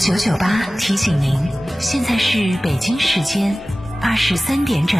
九九八提醒您，现在是北京时间二十三点整。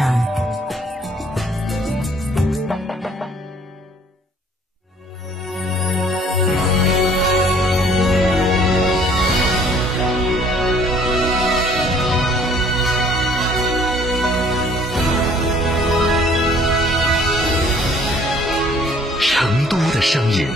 成都的声音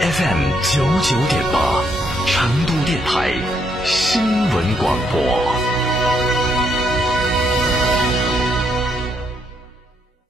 ，FM 九九点八，成都电台新闻广播。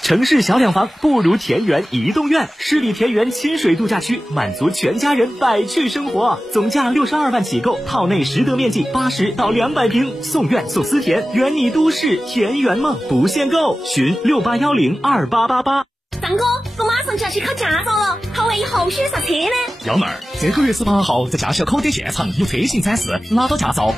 城市小两房不如田园移动院，十里田园亲水度假区满足全家人百趣生活，总价六十二万起购，套内实得面积八十到两百平，送院送私田，圆你都市田园梦，不限购，询六八幺零二八八八。张哥，我马上就要去考驾照了，考完以后选啥车呢？幺妹儿，这个月十八号在驾校考点现场有车型展示，拿到驾照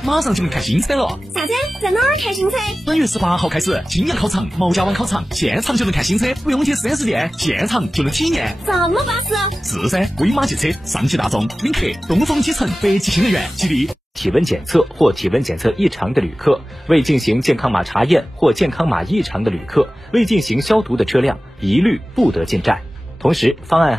马上就能看新车了。啥子？在哪儿看新车？本月十八号开始，金阳考场、毛家湾考场现场就能看新车，不用去四 S 店，现场就能体验。这么巴适？是噻，威马汽车、上汽大众领克、东风启辰、北汽新能源、吉利。体温检测或体温检测异常的旅客，未进行健康码查验或健康码异常的旅客，未进行消毒的车辆，一律不得进站。同时，方案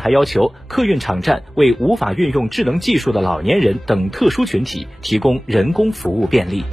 还要求客运场站为无法运用智能技术的老年人等特殊群体提供人工服务便利。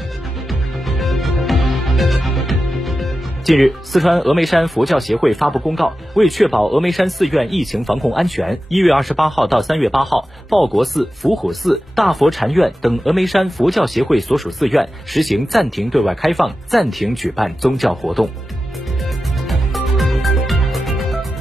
近日，四川峨眉山佛教协会发布公告，为确保峨眉山寺院疫情防控安全，一月二十八号到三月八号，报国寺、伏虎寺、大佛禅院等峨眉山佛教协会所属寺院实行暂停对外开放，暂停举办宗教活动。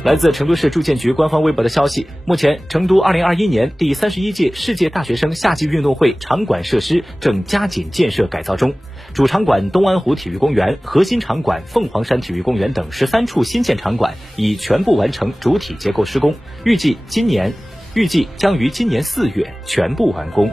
来自成都市住建局官方微博的消息，目前成都2021年第三十一届世界大学生夏季运动会场馆设施正加紧建设改造中，主场馆东安湖体育公园、核心场馆凤凰山体育公园等十三处新建场馆已全部完成主体结构施工，预计今年预计将于今年四月全部完工。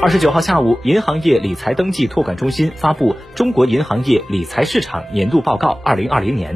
二十九号下午，银行业理财登记托管中心发布《中国银行业理财市场年度报告（二零二零年）》。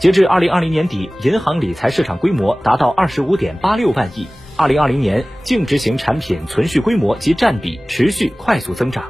截至二零二零年底，银行理财市场规模达到二十五点八六万亿。二零二零年净执行产品存续规模及占比持续快速增长。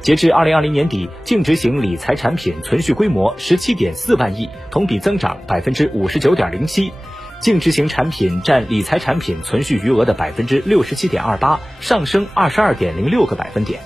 截至二零二零年底，净执行理财产品存续规模十七点四万亿，同比增长百分之五十九点零七。净值型产品占理财产品存续余额的百分之六十七点二八，上升二十二点零六个百分点。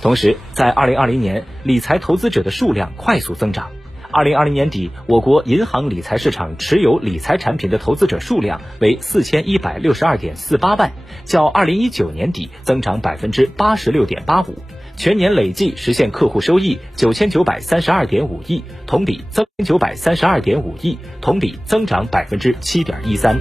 同时，在二零二零年，理财投资者的数量快速增长。二零二零年底，我国银行理财市场持有理财产品的投资者数量为四千一百六十二点四八万，较二零一九年底增长百分之八十六点八五。全年累计实现客户收益九千九百三十二点五亿，同比增九百三十二点五亿，同比增长百分之七点一三。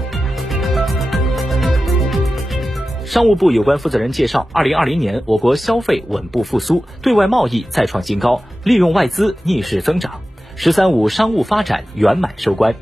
商务部有关负责人介绍，二零二零年我国消费稳步复苏，对外贸易再创新高，利用外资逆势增长，“十三五”商务发展圆满收官。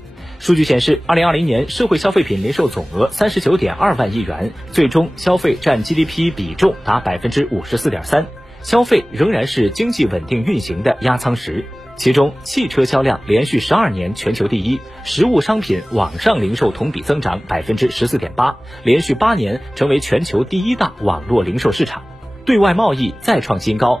数据显示，二零二零年社会消费品零售总额三十九点二万亿元，最终消费占 GDP 比重达百分之五十四点三。消费仍然是经济稳定运行的压舱石，其中汽车销量连续十二年全球第一，实物商品网上零售同比增长百分之十四点八，连续八年成为全球第一大网络零售市场。对外贸易再创新高，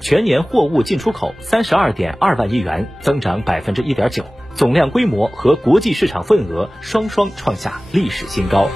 全年货物进出口三十二点二万亿元，增长百分之一点九，总量规模和国际市场份额双双创下历史新高。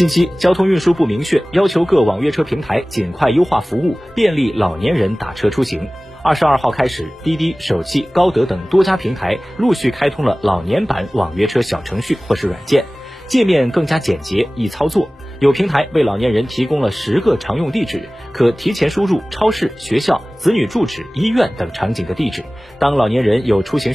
近期，交通运输部明确要求各网约车平台尽快优化服务，便利老年人打车出行。二十二号开始，滴滴、手机、高德等多家平台陆续开通了老年版网约车小程序或是软件，界面更加简洁易操作。有平台为老年人提供了十个常用地址，可提前输入超市、学校、子女住址、医院等场景的地址。当老年人有出行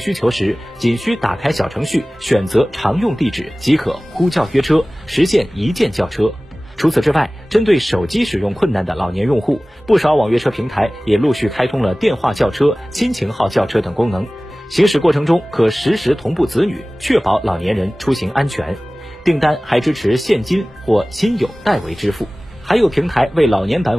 需求时，仅需打开小程序，选择常用地址即可呼叫约车，实现一键叫车。除此之外，针对手机使用困难的老年用户，不少网约车平台也陆续开通了电话叫车、亲情号叫车等功能。行驶过程中可实时同步子女，确保老年人出行安全。订单还支持现金或亲友代为支付。还有平台为老年版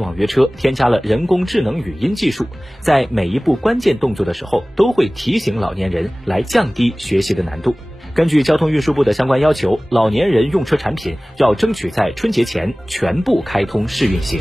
网约车添加了人工智能语音技术，在每一步关键动作的时候都会提醒老年人，来降低学习的难度。根据交通运输部的相关要求，老年人用车产品要争取在春节前全部开通试运行。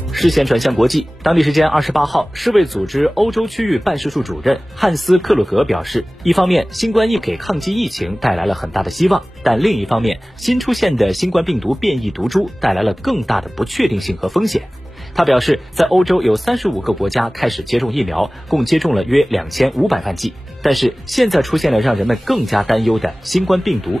视线转向国际，当地时间二十八号，世卫组织欧洲区域办事处主任汉斯克鲁格表示，一方面，新冠疫给抗击疫情带来了很大的希望，但另一方面，新出现的新冠病毒变异毒株带来了更大的不确定性和风险。他表示，在欧洲有三十五个国家开始接种疫苗，共接种了约两千五百万剂，但是现在出现了让人们更加担忧的新冠病毒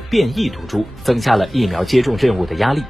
变异毒株，增加了疫苗接种任务的压力。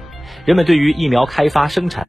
人们对于疫苗开发生产。